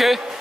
okay.